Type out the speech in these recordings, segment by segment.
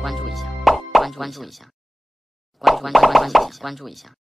关注一下，关注关注一下，关注关注关注一下，关注一下。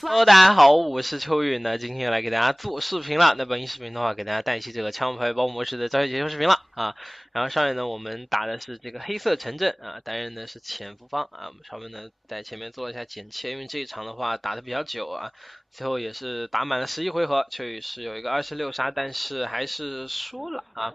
Hello，大家好，我是秋雨，呢今天又来给大家做视频了。那本期视频的话，给大家带一期这个枪牌包模式的教学解说视频了啊。然后上面呢，我们打的是这个黑色城镇啊，担任的是潜伏方啊。我们稍微呢在前面做一下剪切，因为这一场的话打的比较久啊，最后也是打满了十一回合，秋雨是有一个二十六杀，但是还是输了啊。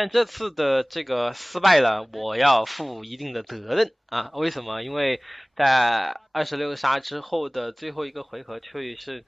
但这次的这个失败了，我要负一定的责任啊！为什么？因为在二十六杀之后的最后一个回合，秋雨是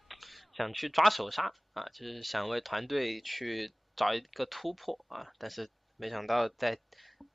想去抓首杀啊，就是想为团队去找一个突破啊，但是没想到在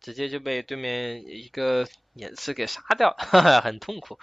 直接就被对面一个演示给杀掉，很痛苦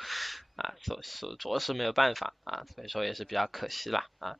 啊，着是着实没有办法啊，所以说也是比较可惜啦啊。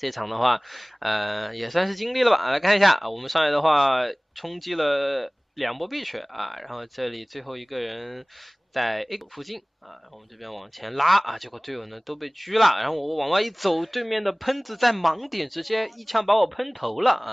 这场的话，呃，也算是经历了吧。来看一下，我们上来的话冲击了两波 B 血啊，然后这里最后一个人在 A 附近啊，我们这边往前拉啊，结果队友呢都被狙了，然后我往外一走，对面的喷子在盲点直接一枪把我喷头了啊，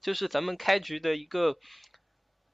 就是咱们开局的一个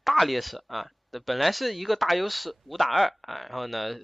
大劣势啊，本来是一个大优势五打二啊，然后呢。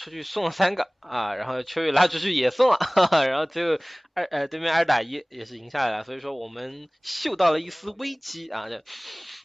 出去送了三个啊，然后秋雨拉出去也送了，哈哈，然后最后二呃对面二打一也是赢下来了，所以说我们嗅到了一丝危机啊，就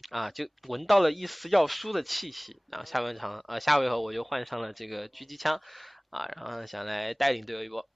啊就闻到了一丝要输的气息，然后下半场啊下回合我就换上了这个狙击枪啊，然后想来带领队友一波。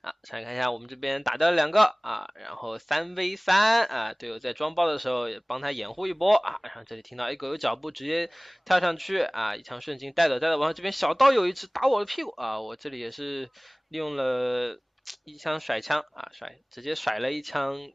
啊，来看一下我们这边打掉了两个啊，然后三 v 三啊，队友在装包的时候也帮他掩护一波啊，然后这里听到 A 狗有脚步，直接跳上去啊，一枪瞬间带走带走，然后这边小刀有一只打我的屁股啊，我这里也是利用了一枪甩枪啊，甩直接甩了一枪。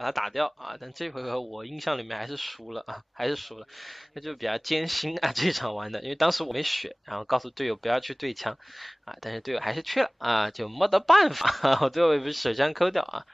把他打掉啊！但这回合我印象里面还是输了啊，还是输了，那就比较艰辛啊这场玩的，因为当时我没血，然后告诉队友不要去对枪啊，但是队友还是去了啊，就没得办法，我最后也被手枪抠掉啊。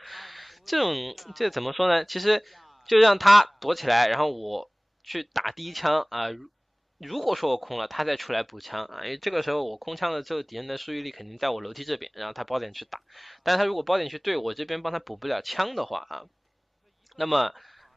这种这怎么说呢？其实就让他躲起来，然后我去打第一枪啊。如如果说我空了，他再出来补枪啊，因为这个时候我空枪了之后，敌人的注意力肯定在我楼梯这边，然后他包点去打，但是他如果包点去对我这边帮他补不了枪的话啊。那么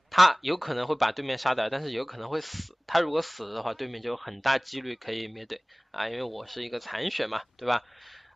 他有可能会把对面杀掉，但是有可能会死。他如果死了的话，对面就有很大几率可以灭队啊，因为我是一个残血嘛，对吧？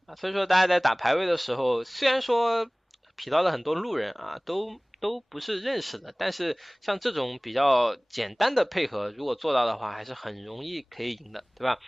啊，所以说大家在打排位的时候，虽然说匹到了很多路人啊，都都不是认识的，但是像这种比较简单的配合，如果做到的话，还是很容易可以赢的，对吧？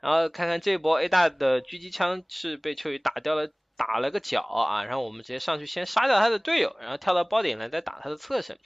然后看看这波 A 大的狙击枪是被秋雨打掉了。打了个脚啊，然后我们直接上去先杀掉他的队友，然后跳到包点来再打他的侧身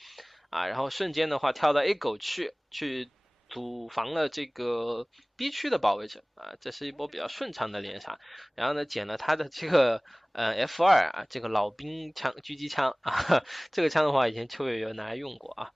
啊，然后瞬间的话跳到 A 狗去去阻防了这个 B 区的保卫者啊，这是一波比较顺畅的连杀，然后呢捡了他的这个呃 F 二啊这个老兵枪狙击枪啊，这个枪的话以前秋月有拿来用过啊。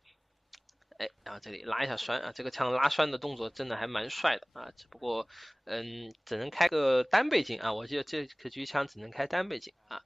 哎，然后这里拉一下栓啊，这个枪拉栓的动作真的还蛮帅的啊，只不过嗯，只能开个单倍镜啊，我记得这个狙击枪只能开单倍镜啊。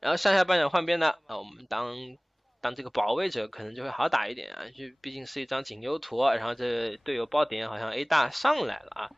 然后上下半场换边呢，啊，我们当当这个保卫者可能就会好打一点啊，就毕竟是一张锦优图，然后这队友爆点好像 A 大上来了啊，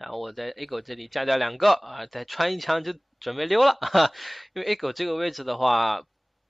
然后我在 A 狗这里架掉两个啊，再穿一枪就准备溜了，因为 A 狗这个位置的话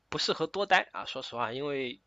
不适合多待啊，说实话，因为。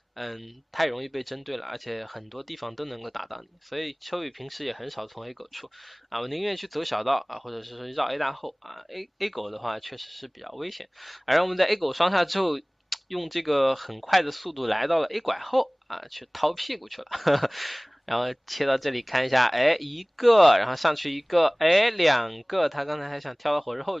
嗯，太容易被针对了，而且很多地方都能够打到你，所以秋雨平时也很少从 A 狗出啊，我宁愿去走小道啊，或者是说绕 A 大后啊，A A 狗的话确实是比较危险，而我们在 A 狗双杀之后，用这个很快的速度来到了 A 拐后啊，去掏屁股去了，然后切到这里看一下，哎，一个，然后上去一个，哎，两个，他刚才还想跳到火之后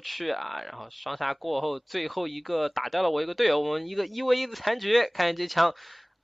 去啊，然后双杀过后，最后一个打掉了我一个队友，我们一个一 v 一的残局，看这枪。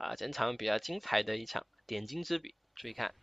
啊，整场比较精彩的一场点睛之笔，注意看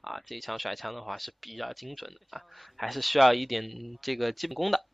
啊，这一枪甩枪的话是比较精准的啊，还是需要一点这个基本功的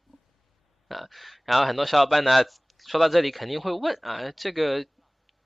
啊。然后很多小伙伴呢，说到这里肯定会问啊，这个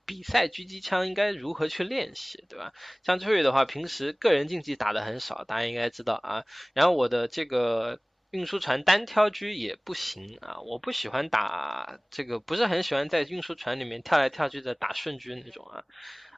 比赛狙击枪应该如何去练习，对吧？像秋雨的话，平时个人竞技打的很少，大家应该知道啊。然后我的这个。运输船单挑狙也不行啊，我不喜欢打这个，不是很喜欢在运输船里面跳来跳去的打顺狙那种啊，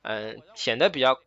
嗯，显得比较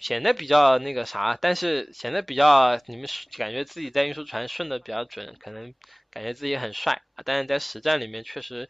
显得比较那个啥，但是显得比较你们感觉自己在运输船顺的比较准，可能感觉自己很帅啊，但是在实战里面确实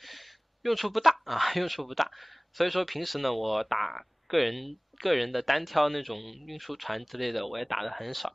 用处不大啊，用处不大。所以说平时呢，我打个人个人的单挑那种运输船之类的，我也打的很少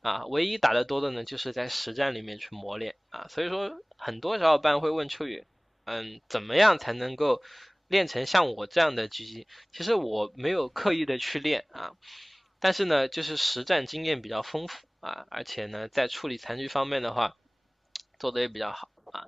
啊，唯一打的多的呢，就是在实战里面去磨练啊。所以说很多小伙伴会问秋雨，嗯，怎么样才能够练成像我这样的狙击？其实我没有刻意的去练啊，但是呢，就是实战经验比较丰富啊，而且呢，在处理残局方面的话，做的也比较好啊。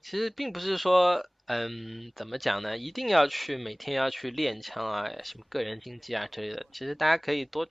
其实并不是说，嗯，怎么讲呢？一定要去每天要去练枪啊，什么个人竞技啊之类的。其实大家可以多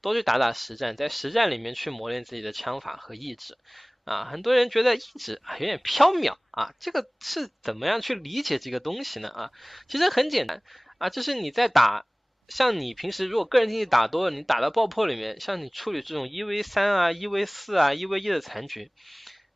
多去打打实战，在实战里面去磨练自己的枪法和意志。啊，很多人觉得意志啊有点缥缈啊，这个是怎么样去理解这个东西呢？啊，其实很简单啊，就是你在打，像你平时如果个人竞技打多了，你打到爆破里面，像你处理这种一 v 三啊、一 v 四啊、一 v 一的残局，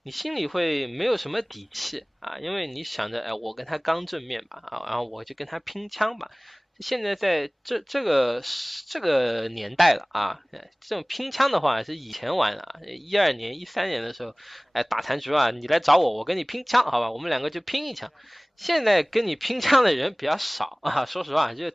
你心里会没有什么底气啊，因为你想着，哎，我跟他刚正面吧，啊，然后我就跟他拼枪吧。现在在这这个这个年代了啊，这种拼枪的话是以前玩的，一二年、一三年的时候，哎，打残局啊，你来找我，我跟你拼枪，好吧，我们两个就拼一枪。现在跟你拼枪的人比较少啊，说实话，就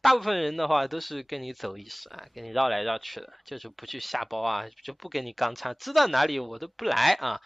大部分人的话都是跟你走一时啊，跟你绕来绕去的，就是不去下包啊，就不跟你刚差，知道哪里我都不来啊。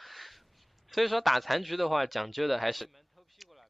所以说打残局的话，讲究的还是。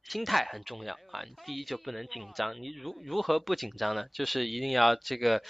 心态很重要啊！你第一就不能紧张，你如如何不紧张呢？就是一定要这个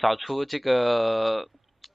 找出这个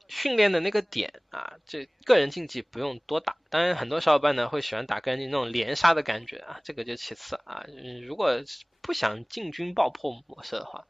训练的那个点啊。这个人竞技不用多打，当然很多小伙伴呢会喜欢打个人竞技那种连杀的感觉啊，这个就其次啊。如果不想进军爆破模式的话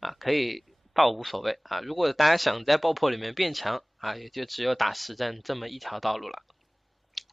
啊，可以倒无所谓啊。如果大家想在爆破里面变强啊，也就只有打实战这么一条道路了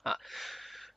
啊。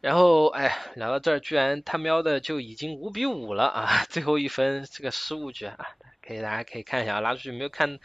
然后，哎，聊到这儿，居然他喵的就已经五比五了啊！最后一分这个失误局啊，可以大家可以看一下啊，拉出去没有看，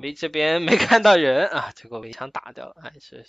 没这边没看到人啊，结果围墙打掉了，还是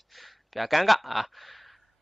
比较尴尬啊。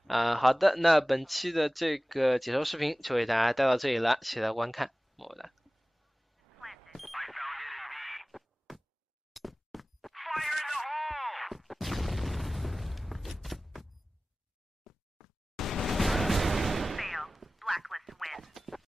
啊，好的，那本期的这个解说视频就为大家带到这里了，谢谢大家观看，么么哒。